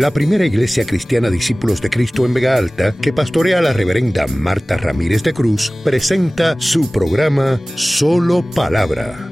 la primera iglesia cristiana Discípulos de Cristo en Vega Alta, que pastorea la reverenda Marta Ramírez de Cruz, presenta su programa Solo Palabra.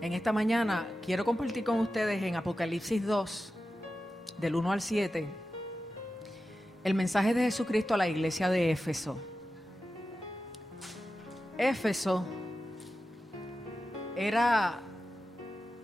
En esta mañana quiero compartir con ustedes en Apocalipsis 2, del 1 al 7, el mensaje de Jesucristo a la iglesia de Éfeso. Éfeso era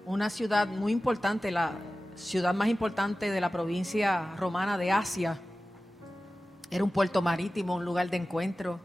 una ciudad muy importante, la ciudad más importante de la provincia romana de Asia. Era un puerto marítimo, un lugar de encuentro.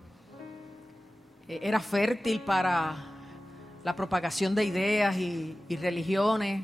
Eh, era fértil para la propagación de ideas y, religiones.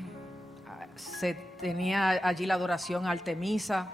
Se tenía allí la adoración a Artemisa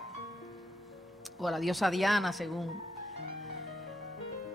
o a la diosa Diana, según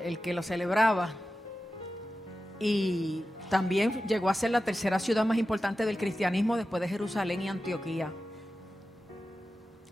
el que lo celebraba. Y también llegó a ser la tercera ciudad más importante del cristianismo después de Jerusalén y Antioquía.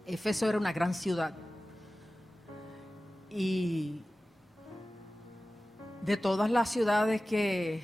Éfeso era una gran ciudad. Y de todas las ciudades que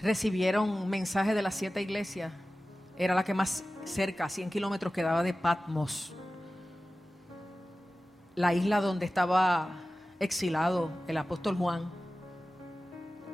recibieron mensajes de las siete iglesias, era la que más cerca, a 100 kilómetros, quedaba de Patmos, la isla donde estaba exilado el apóstol Juan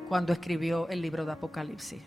cuando escribió el libro de Apocalipsis.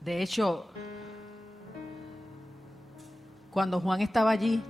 De hecho, cuando Juan estaba allí,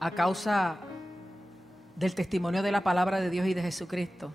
a causa del testimonio de la palabra de Dios y de Jesucristo,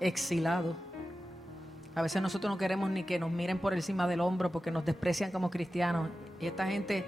exilado. A veces nosotros no queremos ni que nos miren por encima del hombro porque nos desprecian como cristianos. Y esta gente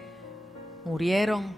murieron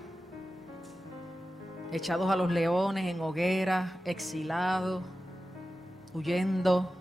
echados a los leones, en hogueras, exilados, huyendo,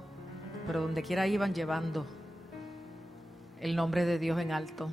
pero donde quiera iban llevando el nombre de Dios en alto.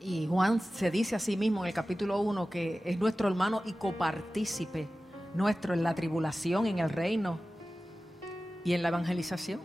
Y Juan se dice a sí mismo en el capítulo 1 que es nuestro hermano y copartícipe nuestro en la tribulación, en el reino y en la evangelización.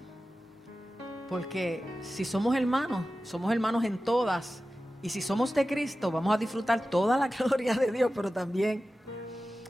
Porque si somos hermanos, somos hermanos en todas y si somos de Cristo, vamos a disfrutar toda la gloria de Dios, pero también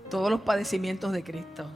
todos los padecimientos de Cristo.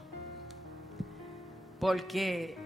Porque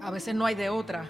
a veces no hay de otra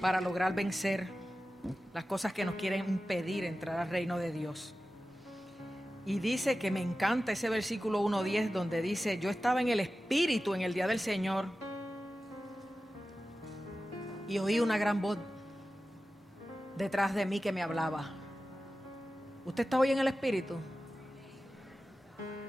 para lograr vencer las cosas que nos quieren impedir entrar al reino de Dios. Y dice que me encanta ese versículo 1.10 donde dice, yo estaba en el Espíritu en el día del Señor y oí una gran voz detrás de mí que me hablaba. ¿Usted está hoy en el Espíritu?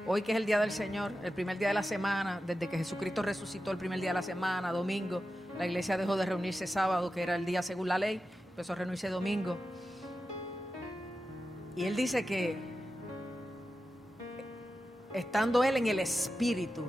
Hoy que es el día del Señor, el primer día de la semana, desde que Jesucristo resucitó el primer día de la semana, domingo, la iglesia dejó de reunirse sábado, que era el día según la ley, empezó a reunirse domingo. Y él dice que estando él en el Espíritu,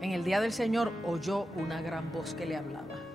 en el día del Señor oyó una gran voz que le hablaba.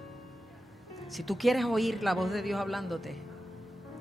Si tú quieres oír la voz de Dios hablándote,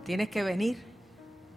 tienes que venir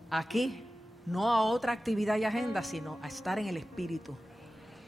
aquí, no a otra actividad y agenda, sino a estar en el Espíritu,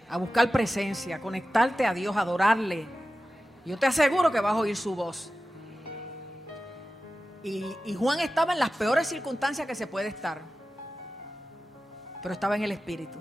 a buscar presencia, a conectarte a Dios, a adorarle. Yo te aseguro que vas a oír su voz. Y, y Juan estaba en las peores circunstancias que se puede estar, pero estaba en el Espíritu.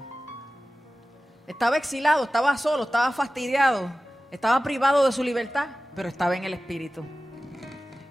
Estaba exilado, estaba solo, estaba fastidiado, estaba privado de su libertad, pero estaba en el Espíritu.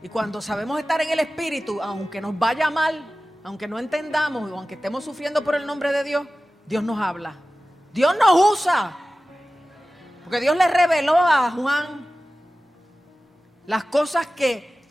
Y cuando sabemos estar en el Espíritu, aunque nos vaya mal, aunque no entendamos o aunque estemos sufriendo por el nombre de Dios, Dios nos habla. Dios nos usa. Porque Dios le reveló a Juan las cosas que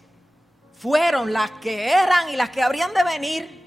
fueron, las que eran y las que habrían de venir.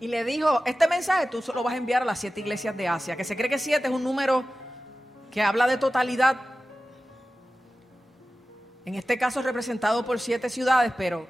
Y le dijo, este mensaje tú lo vas a enviar a las siete iglesias de Asia, que se cree que siete es un número que habla de totalidad, en este caso representado por siete ciudades, pero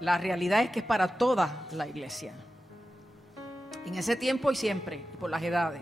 la realidad es que es para toda la iglesia. En ese tiempo y siempre, y por las edades.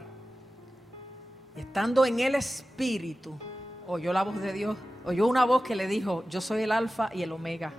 Estando en el Espíritu, oyó la voz de Dios, oyó una voz que le dijo, yo soy el alfa y el omega.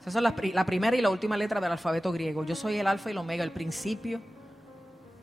Esa son la, la primera y la última letra del alfabeto griego. Yo soy el alfa y el omega, el principio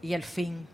y el fin.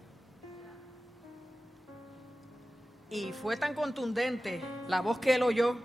Y fue tan contundente la voz que él oyó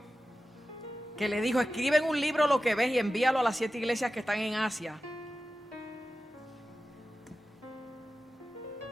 que le dijo, escribe en un libro lo que ves y envíalo a las siete iglesias que están en Asia.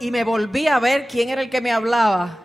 y me volví a ver quién era el que me hablaba,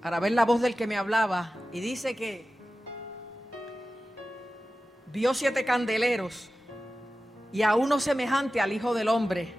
para ver la voz del que me hablaba, y dice que vio siete candeleros y a uno semejante al Hijo del Hombre,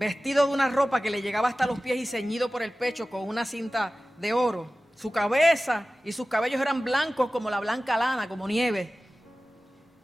vestido de una ropa que le llegaba hasta los pies y ceñido por el pecho con una cinta de oro. Su cabeza y sus cabellos eran blancos como la blanca lana, como nieve.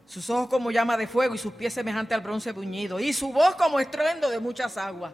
Sus ojos como llama de fuego y sus pies semejantes al bronce puñido. Y su voz como estruendo de muchas aguas.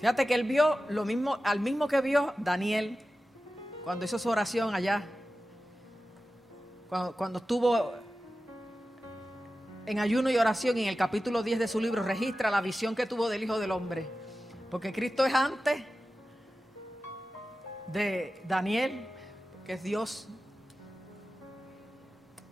Fíjate que él vio lo mismo, al mismo que vio Daniel cuando hizo su oración allá. Cuando, cuando estuvo en ayuno y oración en el capítulo 10 de su libro registra la visión que tuvo del Hijo del Hombre. Porque Cristo es antes de Daniel, que es Dios,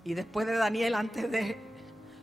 y después de Daniel, antes de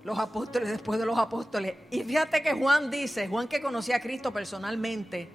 los apóstoles, después de los apóstoles. Y fíjate que Juan dice, Juan que conocía a Cristo personalmente,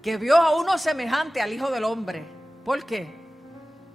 que vio a uno semejante al Hijo del Hombre. ¿Por qué?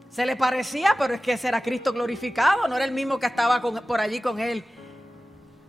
Se le parecía, pero es que ese era Cristo glorificado, no era el mismo que estaba por allí con él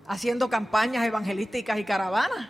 haciendo campañas evangelísticas y caravanas.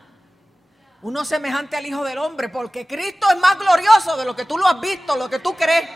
Uno semejante al Hijo del Hombre, porque Cristo es más glorioso de lo que tú lo has visto, lo que tú crees.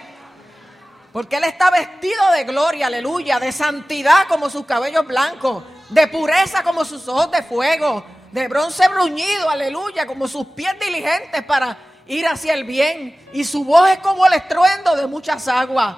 Porque Él está vestido de gloria, aleluya, de santidad como sus cabellos blancos, de pureza como sus ojos de fuego, de bronce bruñido, aleluya, como sus pies diligentes para ir hacia el bien. Y su voz es como el estruendo de muchas aguas.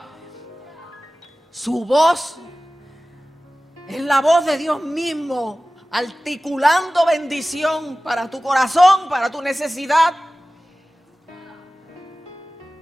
Su voz es la voz de Dios mismo, articulando bendición para tu corazón, para tu necesidad.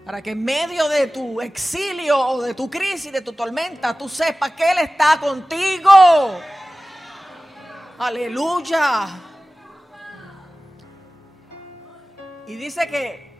Para que en medio de tu exilio o de tu crisis, de tu tormenta, tú sepas que Él está contigo. Aleluya. Y dice que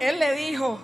Él le dijo,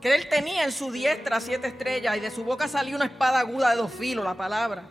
que él tenía en su diestra siete estrellas y de su boca salía una espada aguda de dos filos, la palabra.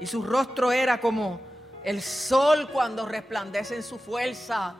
Y su rostro era como el sol cuando resplandece en su fuerza.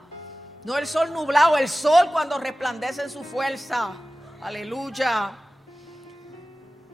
No el sol nublado, el sol cuando resplandece en su fuerza. Aleluya.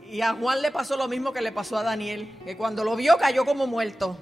Y a Juan le pasó lo mismo que le pasó a Daniel, que cuando lo vio cayó como muerto.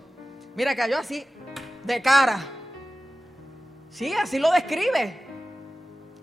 Mira, cayó así, de cara. Sí, así lo describe.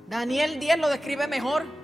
Daniel 10 lo describe mejor.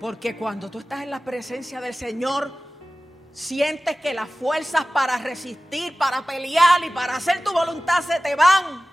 Porque cuando tú estás en la presencia del Señor, sientes que las fuerzas para resistir, para pelear y para hacer tu voluntad se te van.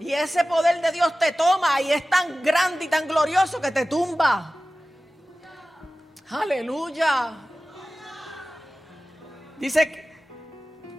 Y ese poder de Dios te toma y es tan grande y tan glorioso que te tumba. Aleluya. Dice,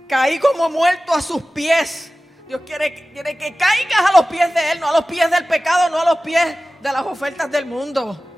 caí como muerto a sus pies. Dios quiere, quiere que caigas a los pies de Él, no a los pies del pecado, no a los pies de las ofertas del mundo.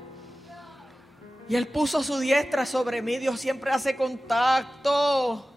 Y Él puso su diestra sobre mí. Dios siempre hace contacto.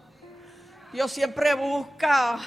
Dios siempre busca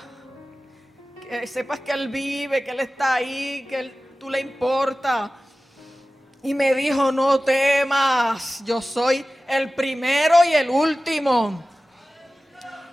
que sepas que Él vive, que Él está ahí, que él, tú le importa. Y me dijo, no temas, yo soy el primero y el último.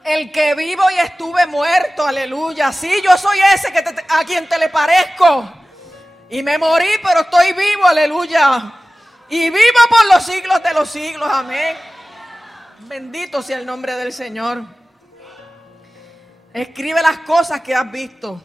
El que vivo y estuve muerto, aleluya. Sí, yo soy ese que a quien te le parezco. Y me morí, pero estoy vivo, aleluya y viva por los siglos de los siglos. Amén. Bendito sea el nombre del Señor. Escribe las cosas que has visto,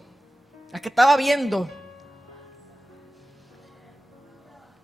las que estaba viendo.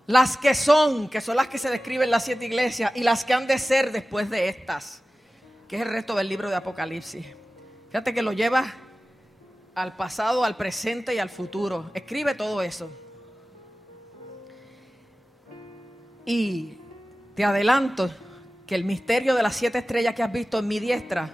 Las que son, que son las que se describen en las siete iglesias, y las que han de ser después de estas, que es el resto del libro de Apocalipsis. Fíjate que lo lleva al pasado, al presente y al futuro. Escribe todo eso. Y te adelanto que el misterio de las siete estrellas que has visto en mi diestra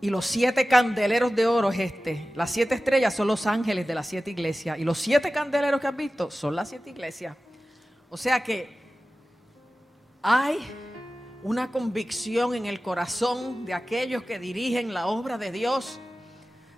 y los siete candeleros de oro es este. Las siete estrellas son los ángeles de las siete iglesias y los siete candeleros que has visto son las siete iglesias. O sea que hay una convicción en el corazón de aquellos que dirigen la obra de Dios,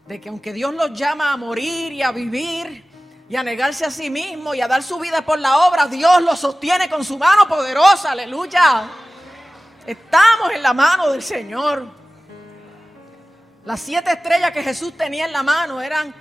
de que aunque Dios los llama a morir y a vivir, y a negarse a sí mismo y a dar su vida por la obra, Dios lo sostiene con su mano poderosa, aleluya. Estamos en la mano del Señor. Las siete estrellas que Jesús tenía en la mano eran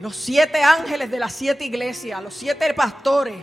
los siete ángeles de las siete iglesias, los siete pastores.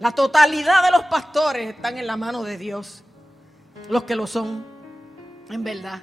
La totalidad de los pastores están en la mano de Dios, los que lo son, en verdad.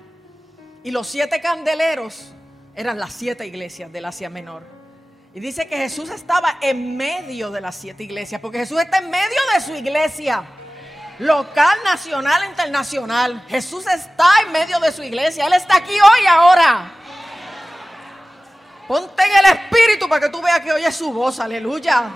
Y los siete candeleros eran las siete iglesias del Asia Menor. Y dice que Jesús estaba en medio de las siete iglesias, porque Jesús está en medio de su iglesia, local, nacional, internacional. Jesús está en medio de su iglesia, Él está aquí hoy, ahora. Ponte en el espíritu para que tú veas que oye su voz, aleluya.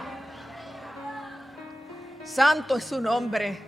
Santo es su nombre.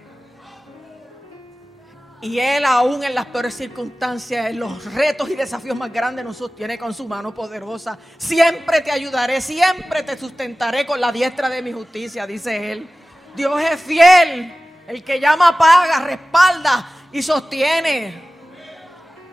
Y Él aún en las peores circunstancias, en los retos y desafíos más grandes, nos sostiene con su mano poderosa. Siempre te ayudaré, siempre te sustentaré con la diestra de mi justicia, dice Él. Dios es fiel, el que llama paga, respalda y sostiene.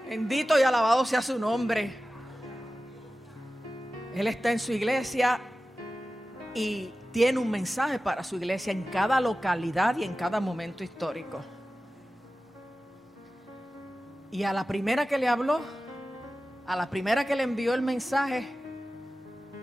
Bendito y alabado sea su nombre. Él está en su iglesia y tiene un mensaje para su iglesia en cada localidad y en cada momento histórico. Y a la primera que le habló, a la primera que le envió el mensaje,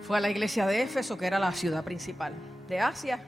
fue a la iglesia de Éfeso, que era la ciudad principal de Asia,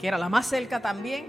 que era la más cerca también,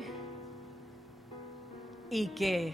y que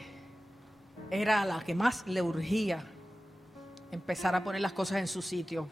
era la que más le urgía empezar a poner las cosas en su sitio.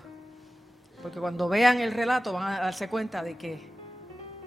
Porque cuando vean el relato van a darse cuenta de que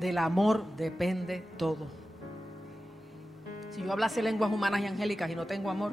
del amor depende todo. Si yo hablase lenguas humanas y angélicas y no tengo amor,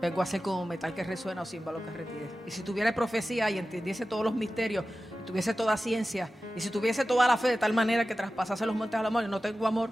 vengo a ser como metal que resuena o símbolo que retire. Y si tuviera profecía y entendiese todos los misterios, y tuviese toda ciencia, y si tuviese toda la fe de tal manera que traspasase los montes al amor y no tengo amor,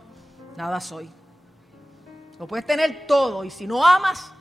nada soy. Lo puedes tener todo y si no amas,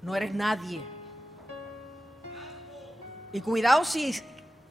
no eres nadie. Y cuidado si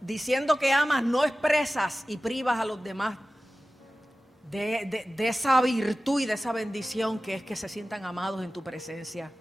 diciendo que amas no expresas y privas a los demás de, esa virtud y de esa bendición que es que se sientan amados en tu presencia.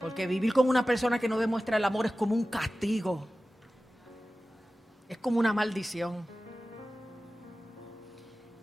Porque vivir con una persona que no demuestra el amor es como un castigo. Es como una maldición.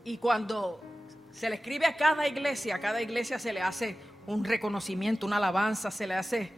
Y cuando se le escribe a cada iglesia, a cada iglesia se le hace un reconocimiento, una alabanza, se le hace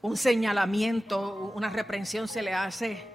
un señalamiento, una reprensión, se le hace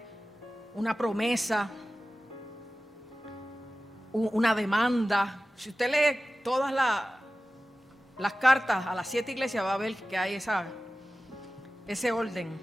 una promesa una demanda. Si usted lee todas las cartas a las siete iglesias, va a ver que hay esa, ese orden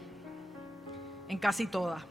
en casi todas.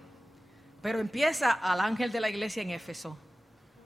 Pero empieza al ángel de la iglesia en Éfeso.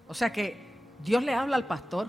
O sea que Dios le habla al pastor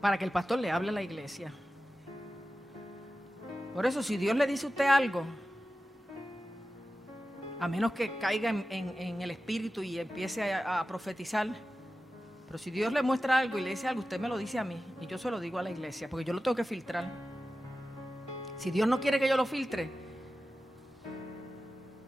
para que el pastor le hable a la iglesia. Por eso, si Dios le dice a usted algo, a menos que caiga en, el espíritu y empiece a, profetizar. Pero si Dios le muestra algo y le dice algo, usted me lo dice a mí y yo se lo digo a la iglesia, porque yo lo tengo que filtrar. Si Dios no quiere que yo lo filtre,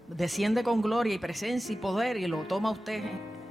desciende con gloria y presencia y poder y lo toma usted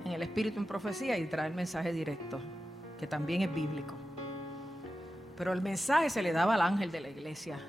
en el espíritu en profecía y trae el mensaje directo, que también es bíblico. Pero el mensaje se le daba al ángel de la iglesia.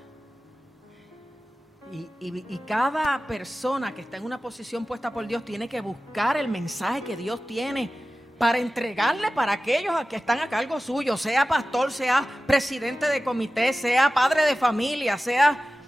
Y, cada persona que está en una posición puesta por Dios tiene que buscar el mensaje que Dios tiene para entregarle para aquellos que están a cargo suyo, sea pastor, sea presidente de comité, sea padre de familia, sea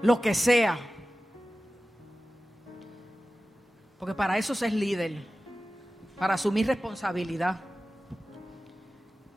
lo que sea. Porque para eso se es líder, para asumir responsabilidad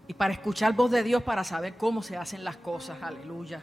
y para escuchar voz de Dios para saber cómo se hacen las cosas. Aleluya.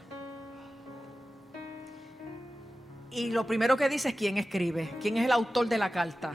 Y lo primero que dice es quién escribe, quién es el autor de la carta.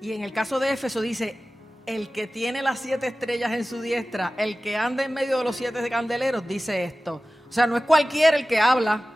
Y en el caso de Éfeso dice, el que tiene las siete estrellas en su diestra, el que anda en medio de los siete candeleros, dice esto. O sea, no es cualquiera el que habla.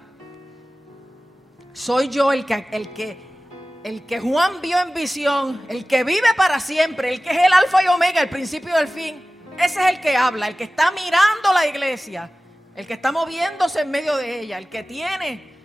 Soy yo el que, el que, el que Juan vio en visión, el que vive para siempre, el que es el alfa y omega, el principio y el fin. Ese es el que habla, el que está mirando la iglesia, el que está moviéndose en medio de ella, el que tiene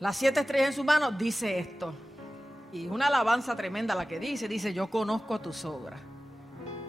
las siete estrellas en su mano, dice esto. Y una alabanza tremenda la que dice, dice, yo conozco tus obras.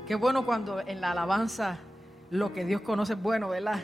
Qué bueno cuando en la alabanza lo que Dios conoce es bueno, ¿verdad?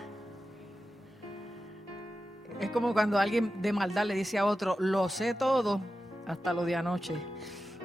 Es como cuando alguien de maldad le dice a otro, lo sé todo hasta lo de anoche.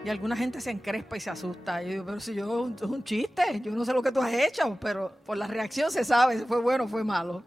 Y alguna gente se encrespa y se asusta. Y yo pero si yo, es un chiste, yo no sé lo que tú has hecho, pero por la reacción se sabe si fue bueno o fue malo.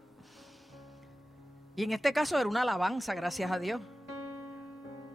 Y en este caso era una alabanza, gracias a Dios.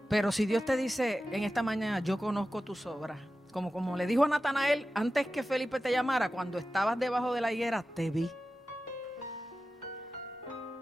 Pero si Dios te dice en esta mañana, yo conozco tus obras, Como, como le dijo a Natanael, antes que Felipe te llamara, cuando estabas debajo de la higuera, te vi.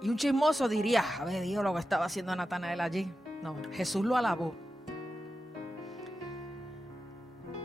Y un chismoso diría, a ver, Dios, lo que estaba haciendo Natanael allí. No, Jesús lo alabó.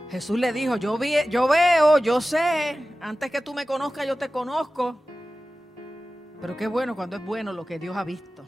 Jesús le dijo, yo, vi, yo veo, yo sé, antes que tú me conozcas, yo te conozco. Pero qué bueno cuando es bueno lo que Dios ha visto.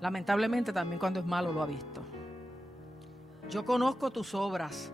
Lamentablemente también cuando es malo lo ha visto. Yo conozco tus obras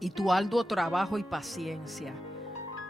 y tu arduo trabajo y paciencia.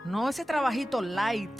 No ese trabajito light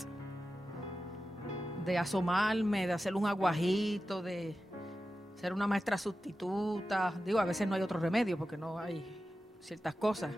de asomarme, de hacer un aguajito, de ser una maestra sustituta. Digo, a veces no hay otro remedio porque no hay ciertas cosas.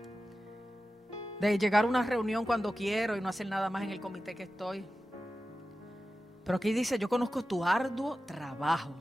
De llegar a una reunión cuando quiero y no hacer nada más en el comité que estoy. Pero aquí dice, yo conozco tu arduo trabajo.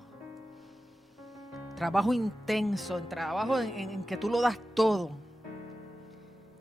Trabajo intenso, en trabajo en, en que tú lo das todo.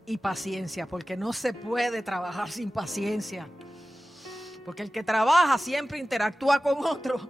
Y paciencia, porque no se puede trabajar sin paciencia. Porque el que trabaja siempre interactúa con otro.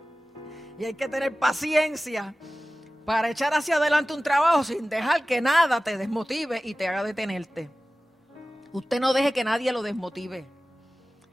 Y hay que tener paciencia para echar hacia adelante un trabajo sin dejar que nada te desmotive y te haga detenerte. Usted no deje que nadie lo desmotive.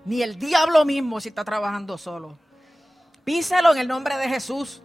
Ni el diablo mismo si está trabajando solo. Píselo en el nombre de Jesús.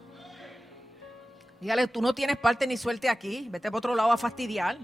Dígale, tú no tienes parte ni suerte aquí. Vete por otro lado a fastidiar.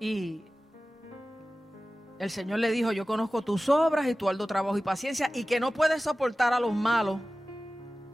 Y el Señor le dijo, yo conozco tus obras y tu alto trabajo y paciencia y que no puedes soportar a los malos.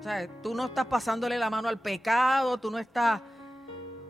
O sea, tú no estás pasándole la mano al pecado, tú no estás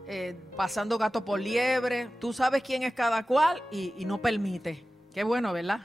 eh, pasando gato por liebre, tú sabes quién es cada cual y, y no permite. Qué bueno, ¿verdad?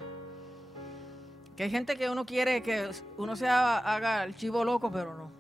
Que hay gente que uno quiere que uno se haga el chivo loco, pero no.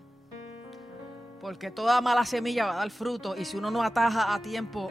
Porque toda mala semilla va a dar fruto y si uno no ataja a tiempo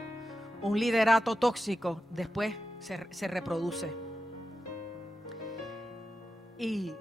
un liderato tóxico, después se, reproduce. Y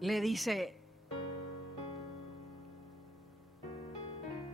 le dice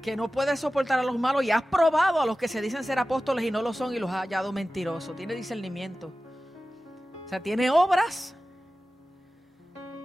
que no puedes soportar a los malos y has probado a los que se dicen ser apóstoles y no lo son y los has hallado mentirosos. Tiene discernimiento. O sea, tiene obras,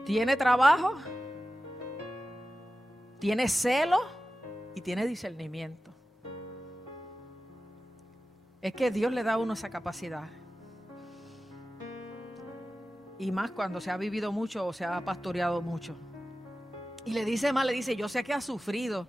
tiene trabajo, tiene celo y tiene discernimiento. Es que Dios le da a uno esa capacidad. Y más cuando se ha vivido mucho o se ha pastoreado mucho. Y le dice más, le dice, yo sé que has sufrido.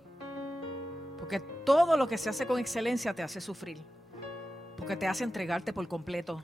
Todo lo que se hace con excelencia te hace sufrir. Porque te hace entregarte por completo.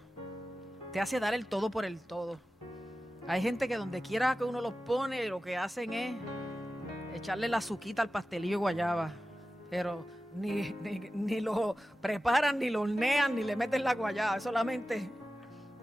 Te hace dar el todo por el todo. Hay gente que donde quiera que uno los pone, lo que hacen es echarle la suquita al pastelillo guayaba. Pero ni, ni, lo preparan, ni lo hornean, ni le meten la guayaba, solamente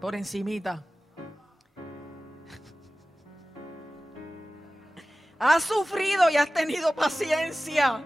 por encimita. Has sufrido y has tenido paciencia.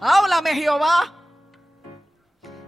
Háblame, Jehová.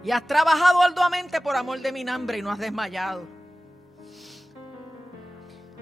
Y has trabajado arduamente por amor de mi nombre y no has desmayado.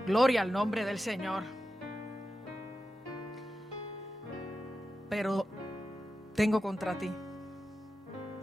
Gloria al nombre del Señor. Pero tengo contra ti.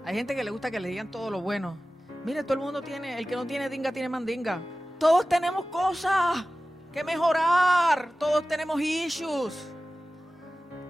Hay gente que le gusta que le digan todo lo bueno. Mire, todo el mundo tiene, el que no tiene dinga tiene mandinga. Todos tenemos cosas que mejorar. Todos tenemos issues.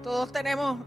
Todos tenemos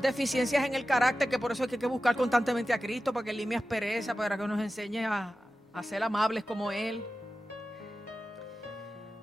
deficiencias en el carácter, que por eso hay que buscar constantemente a Cristo para que limpie aspereza, para que nos enseñe a, a ser amables como Él.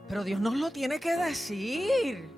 Pero Dios nos lo tiene que decir.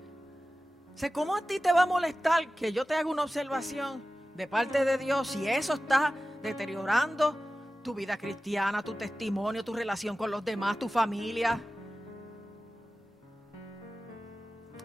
¿cómo a ti te va a molestar que yo te haga una observación de parte de Dios si eso está deteriorando tu vida cristiana, tu testimonio, tu relación con los demás, tu familia?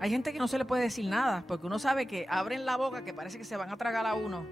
Hay gente que no se le puede decir nada, porque uno sabe que abren la boca que parece que se van a tragar a uno.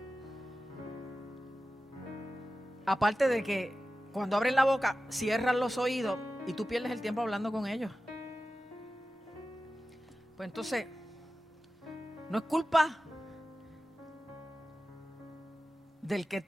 Aparte de que cuando abren la boca, cierran los oídos y tú pierdes el tiempo hablando con ellos. Pues entonces, no es culpa del que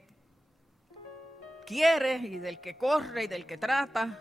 quiere y del que corre y del que trata.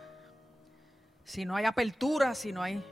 Si no hay apertura, si no hay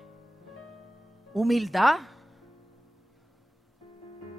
humildad.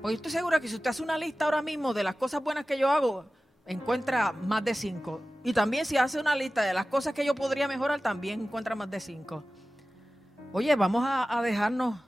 Pues yo estoy segura que si usted hace una lista ahora mismo de las cosas buenas que yo hago, encuentra más de cinco. Y también si hace una lista de las cosas que yo podría mejorar, también encuentra más de cinco. Oye, vamos a, dejarnos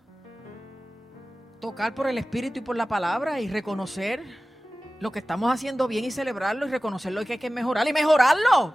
tocar por el Espíritu y por la palabra y reconocer lo que estamos haciendo bien y celebrarlo y reconocer lo que hay que mejorar y mejorarlo.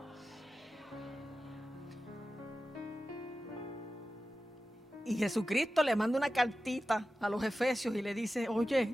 Y Jesucristo le manda una cartita a los efesios y le dice, oye,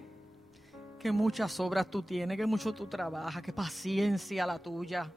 que muchas obras tú tienes, que mucho tú trabajas, qué paciencia la tuya,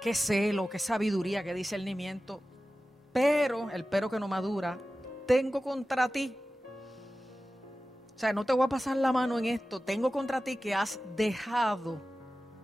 qué celo, qué sabiduría, qué discernimiento. Pero, el pero que no madura, tengo contra ti. O sea, no te voy a pasar la mano en esto, tengo contra ti que has dejado.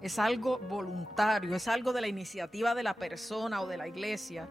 Es algo voluntario, es algo de la iniciativa de la persona o de la iglesia,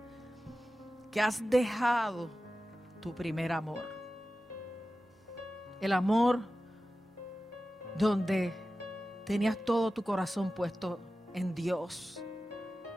que has dejado tu primer amor. El amor donde tenías todo tu corazón puesto en Dios,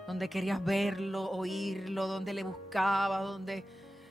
donde querías verlo, oírlo, donde le buscabas, donde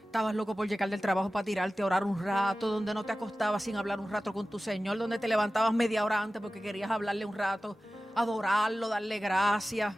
estabas loco por llegar del trabajo para tirarte a orar un rato, donde no te acostabas sin hablar un rato con tu Señor, donde te levantabas media hora antes porque querías hablarle un rato, adorarlo, darle gracias.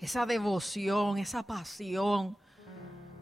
Esa devoción, esa pasión,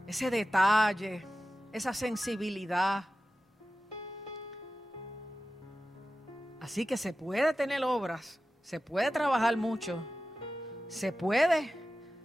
ese detalle, esa sensibilidad. Así que se puede tener obras, se puede trabajar mucho, se puede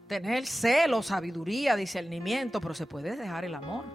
tener celo, sabiduría, discernimiento, pero se puede dejar el amor.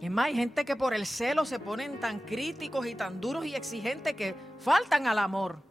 Y es más, hay gente que por el celo se ponen tan críticos y tan duros y exigentes que faltan al amor.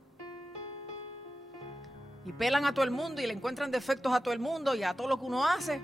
Y pelan a todo el mundo y le encuentran defectos a todo el mundo y a todo lo que uno hace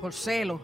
por celo.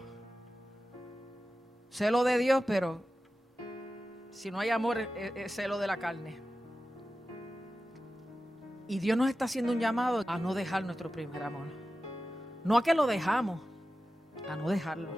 Celo de Dios, pero si no hay amor, es, celo de la carne. Y Dios nos está haciendo un llamado a no dejar nuestro primer amor. No a que lo dejamos, a no dejarlo.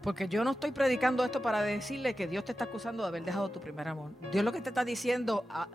Porque yo no estoy predicando esto para decirle que Dios te está acusando de haber dejado tu primer amor. Dios lo que te está diciendo, ah,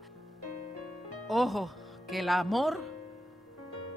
ojo, que el amor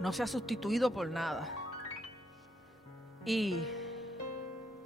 no se ha sustituido por nada. Y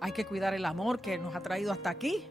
hay que cuidar el amor que nos ha traído hasta aquí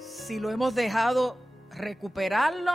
si lo hemos dejado recuperarlo,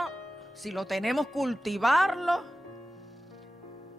si lo tenemos cultivarlo,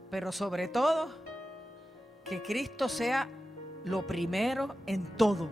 pero sobre todo que Cristo sea lo primero en todo.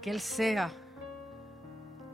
Que Él sea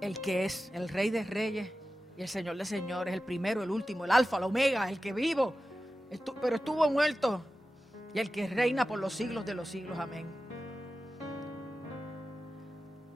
el que es el Rey de Reyes y el Señor de Señores, el primero, el último, el Alfa, el Omega, el que vivo, pero estuvo muerto y el que reina por los siglos de los siglos. Amén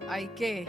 hay que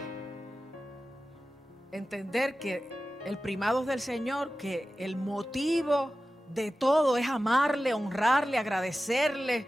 entender que el primado es del Señor, que el motivo de todo es amarle, honrarle, agradecerle,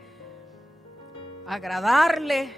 agradarle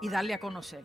y darle a conocer.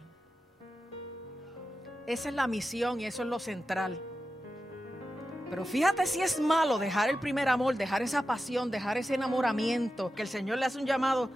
Esa es la misión y eso es lo central. Pero fíjate si es malo dejar el primer amor, dejar esa pasión, dejar ese enamoramiento, que el Señor le hace un llamado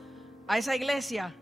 a esa iglesia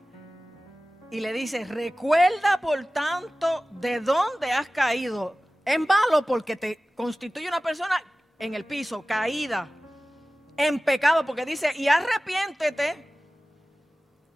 y le dice, recuerda por tanto de dónde has caído. Es malo porque te constituye una persona en el piso, caída, en pecado, porque dice, y arrepiéntete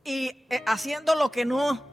y eh, haciendo lo que no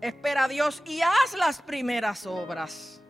espera Dios y haz las primeras obras.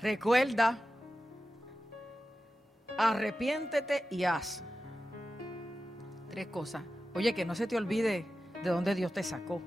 Recuerda, arrepiéntete y haz. Tres cosas. Oye, que no se te olvide de dónde Dios te sacó.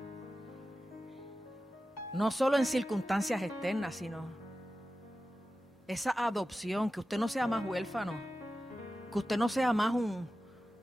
No solo en circunstancias externas, sino esa adopción, que usted no sea más huérfano, que usted no sea más un,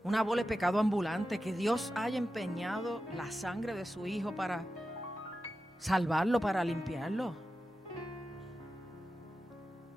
una bola de pecado ambulante, que Dios haya empeñado la sangre de su Hijo para salvarlo, para limpiarlo.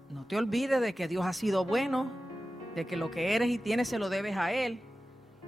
No te olvides de que Dios ha sido bueno, de que lo que eres y tienes se lo debes a Él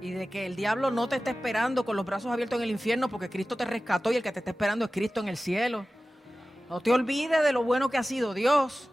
y de que el diablo no te está esperando con los brazos abiertos en el infierno porque Cristo te rescató y el que te está esperando es Cristo en el cielo. No te olvides de lo bueno que ha sido Dios.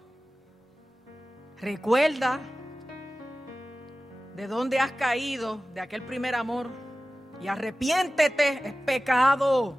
Recuerda de dónde has caído, de aquel primer amor. Y arrepiéntete, es pecado.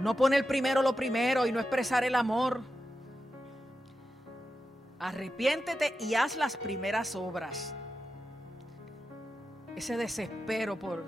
No poner primero lo primero y no expresar el amor. Arrepiéntete y haz las primeras obras ese desespero por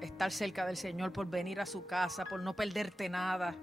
estar cerca del Señor, por venir a su casa, por no perderte nada.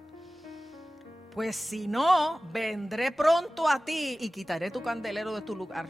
Pues si no, vendré pronto a ti y quitaré tu candelero de tu lugar.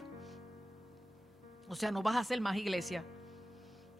O sea, no vas a hacer más iglesia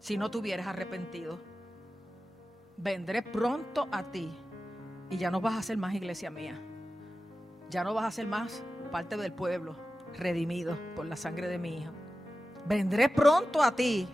si no tuvieras arrepentido. Vendré pronto a ti y ya no vas a ser más iglesia mía. Ya no vas a ser más parte del pueblo redimido por la sangre de mi hijo. Vendré pronto a ti.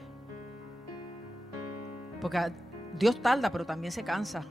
Porque Dios tarda, pero también se cansa.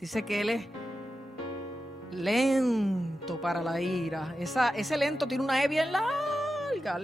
Dice que Él es lento para la ira. Esa, ese lento tiene una E bien larga.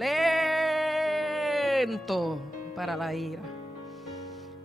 Lento para la ira.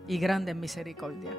Y grande en misericordia.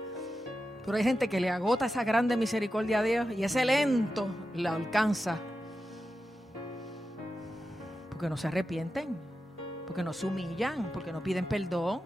Pero hay gente que le agota esa grande misericordia a Dios y ese lento la alcanza. Porque no se arrepienten, porque no se humillan, porque no piden perdón,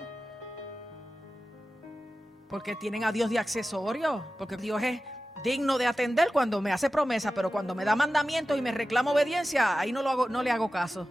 porque tienen a Dios de accesorio, porque Dios es digno de atender cuando me hace promesa, pero cuando me da mandamientos y me reclama obediencia, ahí no, lo hago, no le hago caso.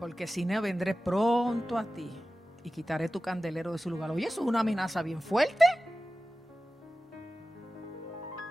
Porque si no vendré pronto a ti y quitaré tu candelero de su lugar. Oye, eso es una amenaza bien fuerte.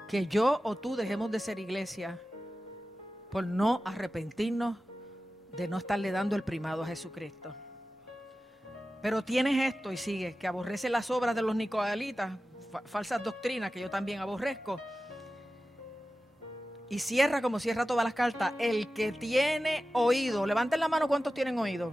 Que yo o tú dejemos de ser iglesia por no arrepentirnos de no estarle dando el primado a Jesucristo. Pero tienes esto y sigue, que aborrece las obras de los nicolaítas, falsas doctrinas que yo también aborrezco. Y cierra como cierra todas las cartas, el que tiene oído, levanten la mano cuántos tienen oído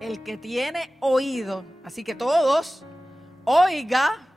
el que tiene oído, así que todos, oiga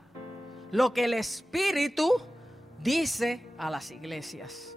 lo que el Espíritu dice a las iglesias.